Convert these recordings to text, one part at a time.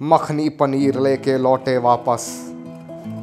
मखनी पनीर लेके लौटे वापस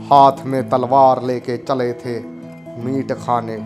हाथ में तलवार लेके चले थे ਮੀਟ ਖਾਣੇ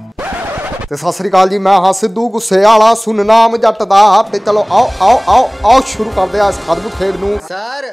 ਤੇ ਸਤਿ ਸ੍ਰੀ ਅਕਾਲ ਜੀ ਮੈਂ ਹਾਂ ਸਿੱਧੂ ਗੁੱਸੇ ਵਾਲਾ ਸੁਣ ਨਾਮ ਜੱਟ ਦਾ ਤੇ ਚਲੋ ਆਓ ਆਓ ਆਓ ਆਓ ਸ਼ੁਰੂ ਕਰਦੇ ਆ ਇਸ ਅਦਭੁਤ ਖੇਡ ਨੂੰ ਸਰ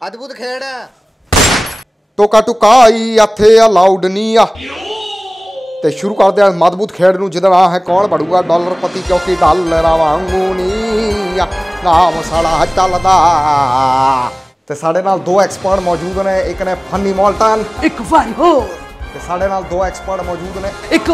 ਅਦਭੁਤ ਖੇਡ ਟੋਕਾ ਟੁਕਾਈ ਇੱਥੇ ਅਲਾਉਡ ਨਹੀਂ ਆ ਤੇ ਸ਼ੁਰੂ ਕਰਦੇ ਆ ਇਸ ਮਜ਼ਬੂਤ ਖੇਡ ਨੂੰ ਜਿਹਦਾ ਨਾਮ ਹੈ ਕੌਣ ਬੜੂਗਾ ਡਾਲਰ ਪਤੀ ਕਿਉਂਕਿ ਡਾਲਰਾਂ ਵਾਂਗੂ ਨਹੀਂ ਆ ਨਾਮ ਸਾਲਾ ਚੱਲਦਾ ਤੇ ਸਾਡੇ ਨਾਲ ਦੋ ਐਕਸਪਰਟ ਮੌਜੂਦ ਨੇ ਇੱਕ ਨੇ ਫਨੀ ਮੌਲਟਨ। ਇੱਕ ਵਾਰੀ ਹੋਰ। ਤੇ ਸਾਡੇ ਨਾਲ ਦੋ ਐਕਸਪਰਟ ਮੌਜੂਦ ਨੇ। ਇੱਕ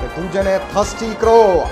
ਤੇ ਦੂਜੇ ਨੇ ਥਸਟੀ ਕਰੋ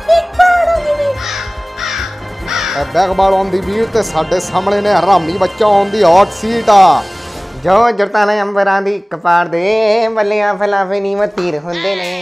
ਇਹ ਬੈਗਬਾਲ ਔਨ ਦੀ ਬੀਟ ਤੇ ਸਾਡੇ ਸਾਹਮਣੇ ਨੇ ਹਰਾਮੀ ਬੱਚਾ ਔਨ ਦੀ ਹੌਟ ਸੀਟ ਆ। ਜੋ ਜੁਰਤਾਂ ਨੇ ਅੰਬਰਾਂ ਦੀ ਕਪਾੜ ਦੇ ਬੱਲੀਆਂ ਫਲਾਫੇ तीर ਹੁੰਦੇ ਨੇ।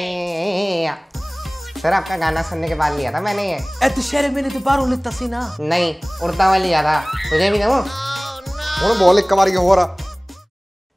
सर आपका गाना सुनने के बाद लिया था मैंने ये। शेर मैंने तो बार उड़ता सी ना नहीं उड़ता हुआ लिया था। तुझे भी दूँ? और बोल एक बार हो रहा।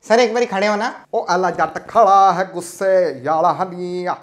सर एक बारी खड़े हो ना। ओ अला जट खड़ा है गुस्से याला हनिया।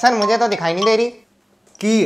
सर मुझे तो दिखाई नहीं दे रही। की?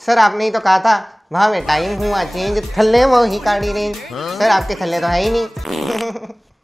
सर आपने ही तो कहा था वहाँ में टाइम हुआ चेंज थल्ले वो ही काटी रेंज हाँ। सर आपके थल्ले तो है ही नहीं।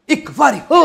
एक बारी हो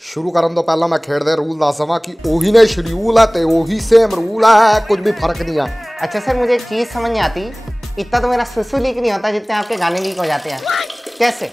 ਸ਼ੁਰੂ ਕਰਨ ਤੋਂ ਪਹਿਲਾਂ ਮੈਂ ਖੇਡ ਦੇ ਰੂਲ ਦੱਸ ਦਵਾਂ ਕਿ ਉਹੀ ਨੇ ਸ਼ਡਿਊਲ ਹੈ ਤੇ ਉਹੀ ਸੇਮ ਰੂਲ ਹੈ ਕੁਝ ਵੀ ਫਰਕ ਨਹੀਂ ਆ अच्छा सर मुझे एक चीज़ समझ नहीं आती इतना तो मेरा सुसु लीक नहीं होता जितने आपके गाने लीक हो जाते हैं कैसे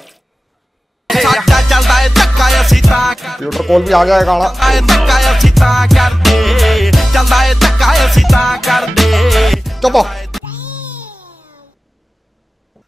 ਸਾਡਾ ਚੱਲਦਾ ਏ ਧੱਕਾ ਅਸੀਂ ਤਾਂ ਕੰਪਿਊਟਰ ਕੋਲ ਵੀ ਆ ਗਿਆ ਇਹ ਗਾਣਾ ਕਰਦੇ ਧੱਕਾ ਅਸੀਂ ਤਾਂ ਕਰਦੇ ਚੱਲਦਾ ਏ ਧੱਕਾ ਅਸੀਂ ਤਾਂ ਕਰਦੇ ਚੁੱਪ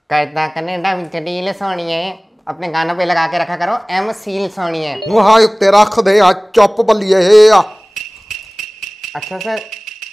कहता कनेडा में डील सोनी है अपने गानों पे लगा के रखा करो। एम सील सोनी है। नु तेरा खुद है चौप बलिए है अच्छा सर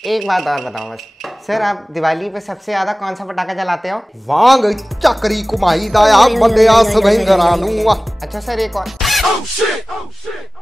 एक बात और बताओ बस। सर आप दिवाली पे सबसे ज़्यादा कौन सा पटाखा जलाते हो? वांग चक्री कुमाई दाया बंदया सभई घरानू अच्छा सर एक और। Oh shit, oh shit.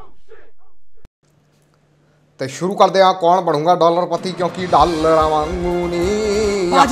तो शुरू कर दिया कौन बनूँगा डॉलर पति क्योंकि डॉलर हाँ,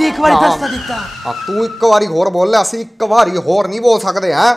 हाँ, तू एक बार होर बोल ले एक बार होर नहीं बोल सकते हैं?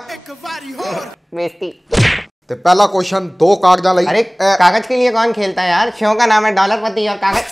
ते पहला क्वेश्चन दो कागजा लई। अरे कागज़ के लिए कौन खेलता है यार? शो का नाम है डॉलर पति और कागज़।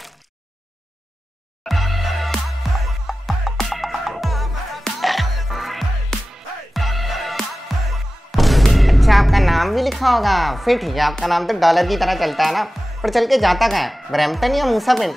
अच्छा आपका नाम भी लिखा होगा। फिर ठीक है आपका नाम तो डॉलर की तरह चलता है ना। पर चल के जाता कहाँ है ब्रैम्पटन या मूसा पिंड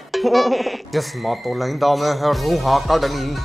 ਜਿਸਮਾਂ ਤੋਂ ਲੈਂਦਾ ਮੈਂ ਹੈ ਰੂਹਾਂ ਕੱਢਣੀ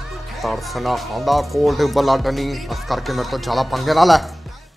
ਤਰਸ ਨਾ ਖਾਂਦਾ ਕੋਲਡ ਬਲੱਡ ਨਹੀਂ ਇਸ ਕਰਕੇ ਮੇਰੇ ਤੋਂ ਜ਼ਿਆਦਾ ਪੰਗੇ ਨਾ ਲੈ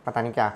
पता नहीं क्या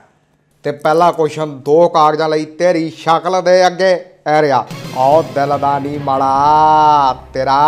ਤੇ ਪਹਿਲਾ ਕੁਐਸਚਨ ਦੋ ਕਾਗਜ਼ਾਂ ਲਈ ਤੇਰੀ ਸ਼ਕਲ ਦੇ ਅੱਗੇ ਐ ਰਿਹਾ ਆਓ ਦਿਲ ਦਾ ਨਹੀਂ ਮਾੜਾ ਤੇਰਾ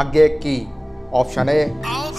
ਅੱਗੇ ਕੀ option A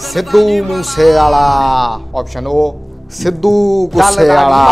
Sidhu Moose Wala option ਓ ਸਿੱਧੂ ਗੁੱਸੇ ਵਾਲਾ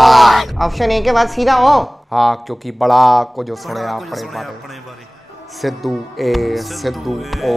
ऑप्शन ए के बाद सीधा ओ ਹਾਂ ਕਿਉਂਕਿ ਬੜਾ ਕੁਝ ਸੁਣਿਆ ਆਪਣੇ ਬਾਰੇ ਸਿੱਧੂ ਏ ਸਿੱਧੂ ਓ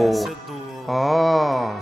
ओ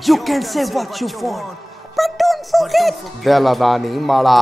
you can say what you want ਦਿਲ ਦਾ ਨਹੀਂ ਮਾੜਾ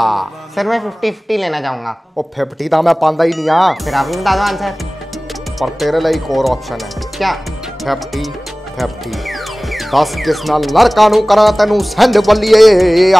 सर मैं फिफ्टी फिफ्टी लेना चाहूंगा ਉਹ 50 ਤਾਂ ਮੈਂ ਪਾਉਂਦਾ ਹੀ ਨਹੀਂ ਆ फिर आप ही बता दो आंसर ਪਰ ਤੇਰੇ ਲਈ ਇੱਕ ਹੋਰ ਆਪਸ਼ਨ ਹੈ क्या 50 50 ਦੱਸ ਕਿਸ ਨਾਲ ਲੜਕਾ ਨੂੰ ਕਰਾਂ ਤੈਨੂੰ ਸੈਂਡ ਬੱਲੀਏ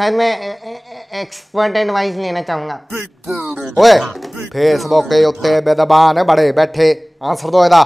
ਆ सर मैं एक्सपर्ट एडवाइस लेना चाहूंगा ਓਏ ਫੇਸਬੁੱਕ ਦੇ ਉੱਤੇ ਬੇਦਬਾਨ ਬੜੇ ਬੈਠੇ ਆਨਸਰ ਦੋ ਇਹਦਾ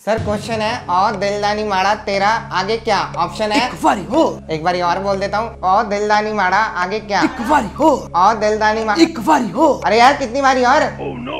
सर क्वेश्चन है और दिलदानी माड़ा तेरा आगे क्या ऑप्शन है ਇੱਕ ਵਾਰੀ ਹੋਰ एक बारी और बोल देता हूँ और दिलदानी माड़ा आगे क्या ਇੱਕ ਵਾਰੀ ਹੋਰ और दिलदानी माड़ा ਇੱਕ ਵਾਰੀ ਹੋਰ अरे यार कितनी बारी और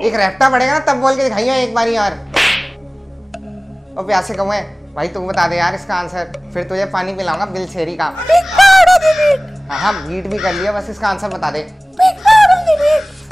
एक रेफ्ता पड़ेगा ना तब बोल के दिखाइए एक बारी और ओ प्यासे कौए भाई तू बता दे यार इसका आंसर फिर तुझे पानी पिलाऊंगा बिल शेरी का हाँ हाँ बीट भी कर लिया बस इसका आंसर बता दे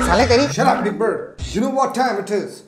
साले तेरी Shut up, big bird. You know what time it is?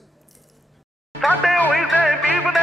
ਸਾਡੇ ਹੋਈ ਦੇ ਬੀਬਦੇ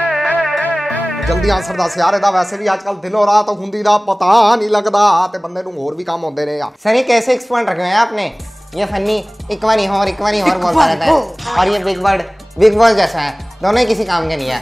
ਜਲਦੀ ਆਨਸਰ ਦੱਸ ਯਾਰ ਇਹਦਾ ਵੈਸੇ ਵੀ ਅੱਜ ਕੱਲ ਦਿਨੋਂ ਰਾਤ ਹੁੰਦੀ ਦਾ ਪਤਾ ਨਹੀਂ ਲੱਗਦਾ ਤੇ ਬੰਦੇ ਨੂੰ ਹੋਰ ਵੀ ਕੰਮ ਹੁੰਦੇ ਨੇ ਆ सर ये कैसे एक्सपर्ट रखे हुए हैं आपने ये फनी एक बारी और एक बारी और एक बोलता बारी रहता है और ये बिग बर्ड बिग बॉस जैसा है दोनों ही किसी काम के नहीं है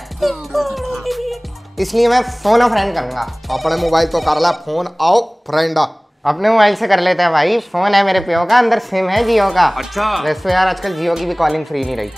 इसलिए मैं फोन और फ्रेंड करूंगा ਆਪਣੇ ਮੋਬਾਈਲ ਤੋਂ ਕਰ ਲੈ ਫੋਨ ਆਓ ਫਰੈਂਡ ਆ अपने मोबाइल से कर लेते हैं भाई। फ़ोन है मेरे पियो का अंदर सिम है जियो का। अच्छा। वैसे तो यार आजकल जियो की भी कॉलिंग फ्री नहीं रही।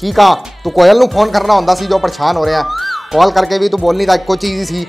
ठीक है तू कोयल नु फ़ोन करना होता सी जो परेशान हो रहे हैं। कॉल करके भी तू बोल नहीं था कोई चीज़ सी।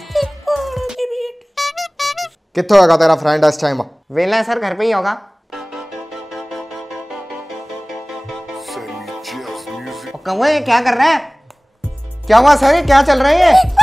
कितो होगा तेरा फ्रेंड इस टाइम वेला सर घर पे ही होगा। कौआ ये क्या कर रहा है? क्या हुआ सर? क्या चल रहा है ये?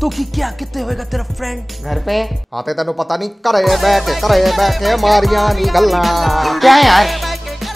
ਤੂੰ ਕੀ ਕਿਆ ਕਿੱਥੇ ਹੋਏਗਾ ਤੇਰਾ ਫਰੈਂਡ ਘਰ पे ਹਾਂ ਤੇ ਤੈਨੂੰ ਪਤਾ ਨਹੀਂ ਘਰੇ ਬੈਠੇ ਘਰੇ ਬੈਠੇ ਮਾਰੀਆਂ ਨਹੀਂ ਗੱਲਾਂ ਕਿਆ ਯਾਰ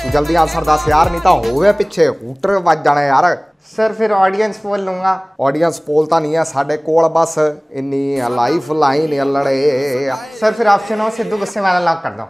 ਤੂੰ ਜਲਦੀ ਆਨਸਰ ਦੱਸ ਯਾਰ ਨਹੀਂ ਤਾਂ ਹੋਵੇ ਪਿੱਛੇ ਹੂਟਰ ਵੱਜ ਜਾਣਾ ਯਾਰ ਸਰ ਫਿਰ ਆਡੀਅנס ਪੋਲ ਲੂੰਗਾ ਆਡੀਅנס ਪੋਲ ਤਾਂ ਨਹੀਂ ਆ ਸਾਡੇ ਕੋਲ ਬਸ ਇੰਨੀ ਲਾਈਫ ਲਾਈਨ ਲੜੇ ਸਰ ਫਿਰ ਆਪਸ਼ਨ ਹੋ ਸਿੱਧੂ ਗੁੱਸੇ ਵਾਲਾ ਲਾਕ ਕਰ ਦੋ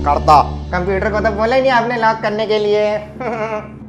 करता। कंप्यूटर को तो बोला ही नहीं आपने लॉक करने के लिए।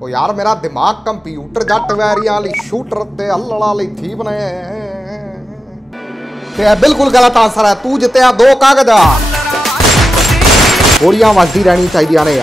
ओ यार मेरा दिमाग कंप्यूटर जट वैरियाली शूटर ते अल्लाली थी बने। ते बिल्कुल गलत आंसर है। तू जितया दो कागज़। गोलियाँ वजदी रहनी चाहिए ने।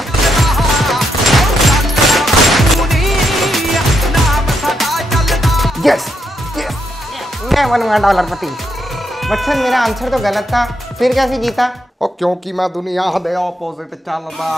यस मैं वन डॉलर पति। बट मेरा आंसर तो गलत था। फिर कैसे जीता? ओ क्योंकि मैं दुनिया दे ऑपोजिट चलदा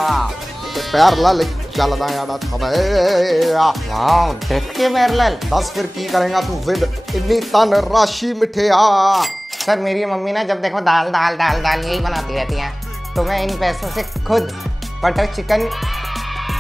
ते पैरेलल चलदा यादा थवे वाओ देख के पैरेलल बस फिर की करेगा तू विद इतनी तन राशि मिठिया। सर मेरी मम्मी ना जब देखो दाल दाल दाल दाल यही बनाती रहती हैं तो मैं इन पैसों से खुद बटर चिकन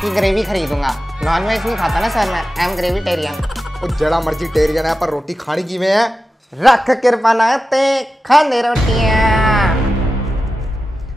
की ग्रेवी खरीदूँगा। नॉन वेज नहीं खाता ना सर मैं आई एम ग्रेवीटेरियन जड़ा मर्ज़ी टेरियन है पर रोटी खानी की में है? रख कृपा ना ते खाने रोटियाँ।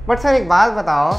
बट सर एक बात बताओ।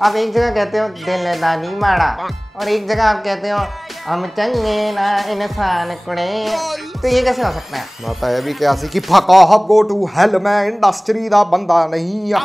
आप एक जगह कहते हो दिल दानी माड़ा। और एक जगह आप कहते हो हम चंगे ना इंसान कुड़े। तो ये कैसे हो सकता है? माता है भी क्या कि fuck off go to hell मैं इंडस्ट्री दा बंदा नहीं आ।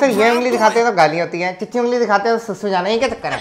सर ये उंगली दिखाते हैं तो गाली होती है। चिच्ची उंगली दिखाते हैं तो सुसु जाना? ये क्या चक्कर है?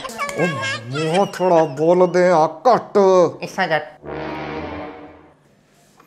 मुँह थोड़ा बोल दे आ कट। इसा कट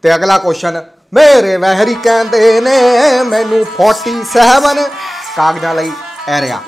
ते अगला क्वेश्चन मेरे वहरी कहते ने मेनू 47 ਕਾਗਜ਼ਾਂ ਲਈ ਐਰਿਆ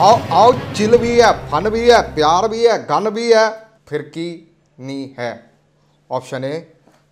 ਆਓ ਆਓ ਚਿਲ ਵੀ ਹੈ ਫਨ ਵੀ ਹੈ ਪਿਆਰ ਵੀ ਹੈ ਗਨ ਵੀ ਹੈ ਫਿਰ ਕੀ ਨਹੀਂ ਹੈ। ਆਪਸ਼ਨ ਏ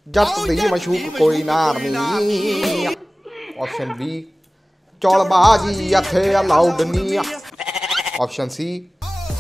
ਜੱਟ ਦੀ ਮਸ਼ੂਕ ਕੋਈ ਨਾਰ ਨਹੀਂ ਆਪਸ਼ਨ ਬੀ ਚੌਲ ਬਾਜੀ ਇੱਥੇ ਅਲਾਉਡ ਨਹੀਂ ਆ। ਆਪਸ਼ਨ ਸੀ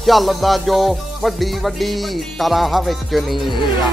ਚੱਲਦਾ ਜੋ ਵੱਡੀ ਵੱਡੀ ਤਰ੍ਹਾਂ ਵਿੱਚ ਨਹੀਂ ਆ।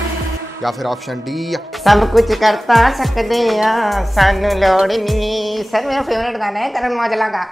ਜਾਂ ਫਿਰ ਆਪਸ਼ਨ ਡੀ ਆ सब कुछ करता सकते हैं सानू लोड़ नहीं सर मेरा फेवरेट गाना है करण मौजला का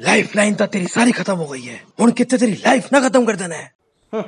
ਲਾਈਫ ਲਾਈਨ ਤਾਂ ਤੇਰੀ ਸਾਰੀ ਖਤਮ ਹੋ ਗਈ ਹੈ ਹੁਣ ਕਿੱਥੇ ਤੇਰੀ ਲਾਈਫ ਨਾ ਖਤਮ ਕਰ ਦੇਣਾ ਹੈ हम्म,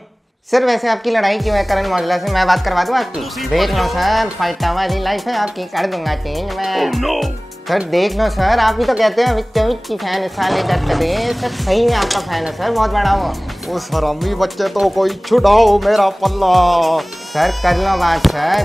सर वैसे आपकी लड़ाई क्यों है करण मौजला से मैं बात करवा दूं आपकी देख लो सर फाइटा वाली लाइफ है आपकी कर दूंगा चेंज मैं सर देख लो सर आप ही तो कहते हैं विच विच की फैन साले जट दे सर सही में आपका फैन है सर बहुत बड़ा वो ਉਸ ਹਰਾਮੀ ਬੱਚੇ ਤੋਂ ਕੋਈ ਛੁਡਾਓ ਮੇਰਾ ਪੱਲਾ सर कर लो बात सर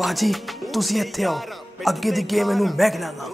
ਬਾਜੀ ਤੁਸੀਂ ਇੱਥੇ ਆਓ ਅੱਗੇ ਦੀ ਗੇਮ ਇਹਨੂੰ ਮੈਂ ਖਿਲਾਣਾ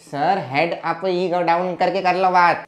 sir head up ego down करके कर लो बात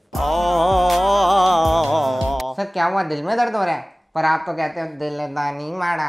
सर क्या हुआ दिल में दर्द हो रहा है पर आप तो कहते हो दिल दानी माड़ा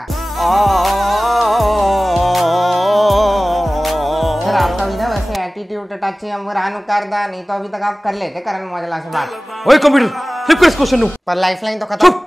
सर आपका भी ना वैसे एटीट्यूड टच अमरान करदा नहीं तो अभी तक आप कर लेते करण मौजला से बात ਓਏ ਕੰਪਿਊਟਰ ਫਲਿਪ ਕਰ ਇਸ ਕੁਐਸਚਨ ਨੂੰ पर लाइफ लाइन तो खत्म ਚੁੱਪ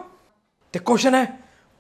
ਤੇ ਕੁਐਸਚਨ ਹੈ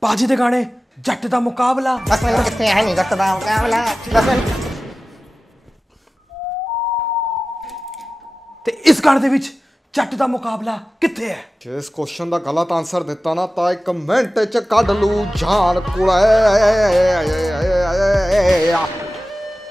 ਬਾਜੀ ਦੇ ਗਾਣੇ ਜੱਟ ਦਾ ਮੁਕਾਬਲਾ दस मिनट कितने है नहीं करता था क्या बोला दस मिनट ਤੇ ਇਸ ਗਾਣੇ ਦੇ ਵਿੱਚ ਜੱਟ ਦਾ ਮੁਕਾਬਲਾ ਕਿੱਥੇ ਹੈ ਜੇ ਇਸ ਕੁਐਸਚਨ ਦਾ ਗਲਤ ਆਨਸਰ ਦਿੱਤਾ ਨਾ ਤਾਂ ਇੱਕ ਮਿੰਟ ਚ ਕੱਢ ਲੂ ਜਾਨ ਕੁੜੇ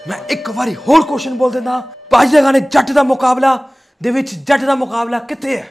ਮੈਂ ਇੱਕ ਵਾਰੀ ਹੋਰ ਕੁਐਸਚਨ ਬੋਲ ਦਿੰਦਾ ਬਾਜੀ ਦੇ ਗਾਣੇ ਜੱਟ ਦਾ ਮੁਕਾਬਲਾ ਦੇ ਵਿੱਚ ਜੱਟ ਦਾ ਮੁਕਾਬਲਾ ਕਿੱਥੇ ਹੈ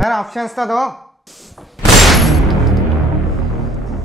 सर ऑप्शंस तो दो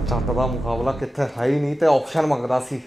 ਜੱਟ ਦਾ ਮੁਕਾਬਲਾ ਕਿੱਥੇ ਹੈ ਹੀ ਨਹੀਂ ਤੇ ਆਪਸ਼ਨ ਮੰਗਦਾ ਸੀ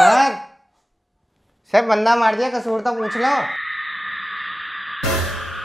सर। सर बंदा मार दिया कसूर तो पूछ लो।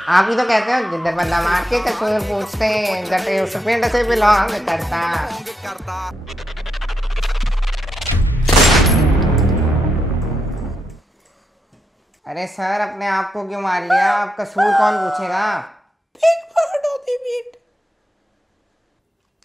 आप ही तो कहते हो जिधर बंदा मार के कसूर पूछते हैं उस पिंड से बिलोंग करता। अरे सर अपने आप को क्यों मार लिया आप कसूर कौन पूछेगा?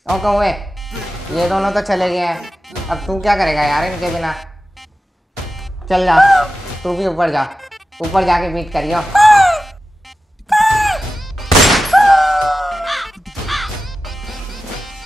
ओ कौए ये दोनों तो चले गए हैं। अब तू क्या करेगा यार इनके बिना? चल जा तू भी ऊपर जा ऊपर जाके बीट करियो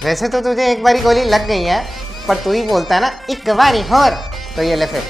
वैसे तो तुझे एक बारी गोली लग गई है पर तू ही बोलता है ना एक बारी और तो ये ले फिर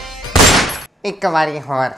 एक बारी और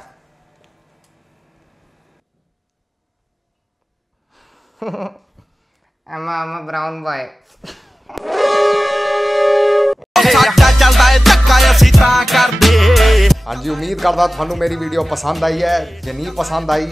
I'm a, I'm a brown boy. ਸਾਡਾ ਚੱਲਦਾ ਏ ਧੱਕਾ ਅਸੀਂ ਤਾਂ ਕਰਦੇ ਹਾਂਜੀ ਉਮੀਦ ਕਰਦਾ ਤੁਹਾਨੂੰ ਮੇਰੀ ਵੀਡੀਓ ਪਸੰਦ ਆਈ ਹੈ। ਜੇ ਨਹੀਂ ਪਸੰਦ ਆਈ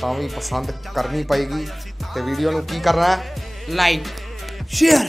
ਤਾਂ ਵੀ ਪਸੰਦ ਕਰਨੀ ਪਏਗੀ। ਤੇ ਵੀਡੀਓ ਨੂੰ ਕੀ ਕਰਨਾ ਹੈ? ਲਾਈਕ ਸ਼ੇਅਰ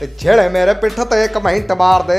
ਤੇ ਜਿਹੜੇ ਮੇਰੇ ਪਿੱਠ ਤੇ ਕਮੈਂਟ ਮਾਰਦੇ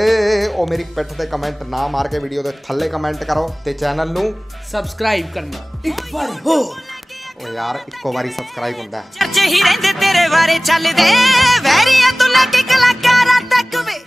ਉਹ ਮੇਰੀ ਪਿੱਠ ਤੇ ਕਮੈਂਟ ਨਾ ਮਾਰ ਕੇ ਵੀਡੀਓ ਦੇ ਥੱਲੇ ਕਮੈਂਟ ਕਰੋ ਤੇ ਚੈਨਲ ਨੂੰ ਸਬਸਕ੍ਰਾਈਬ ਕਰਨਾ। ਇੱਕ ਵਾਰੀ ਹੋਰ। ਉਹ ਯਾਰ ਇੱਕੋ ਵਾਰੀ ਸਬਸਕ੍ਰਾਈਬ ਹੁੰਦਾ ਹੈ। ਚਰਚੇ ਹੀ ਰਹਿੰਦੇ ਤੇਰੇ ਬਾਰੇ ਚੱਲਦੇ ਵੈਰੀਆਂ ਤੋਂ ਲੈ ਕੇ ਕਲਾਕਾਰਾਂ ਤੱਕ ਵੇ।